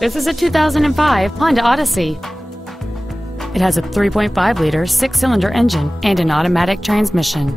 This is a 2005 Honda Odyssey. It has a 3.5-liter six-cylinder engine and an automatic transmission.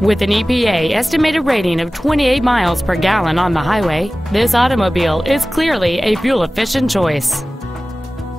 With an EPA estimated rating of 28 miles per gallon on the highway, this automobile is clearly a fuel-efficient choice.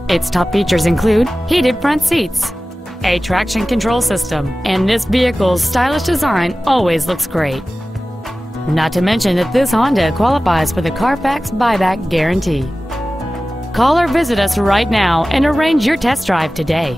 Its top features include heated front seats, a traction control system, and this vehicle's stylish design always looks great. Not to mention that this Honda qualifies for the Carfax buyback guarantee. Call or visit us right now and arrange your test drive today.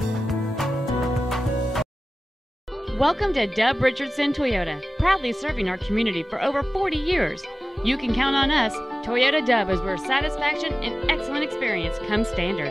Welcome to Dub Richardson Toyota, proudly serving our community for over 40 years. You can count on us. Toyota Dub is where satisfaction and excellent experience come standard.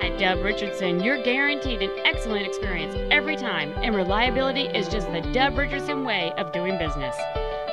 At Dub Richardson, you're guaranteed an excellent experience every time, and reliability is just the Dub Richardson way of doing business.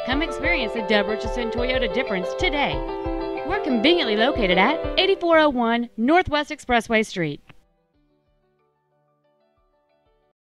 Come experience the Dub Richardson Toyota difference today. We're conveniently located at 8401 Northwest Expressway Street.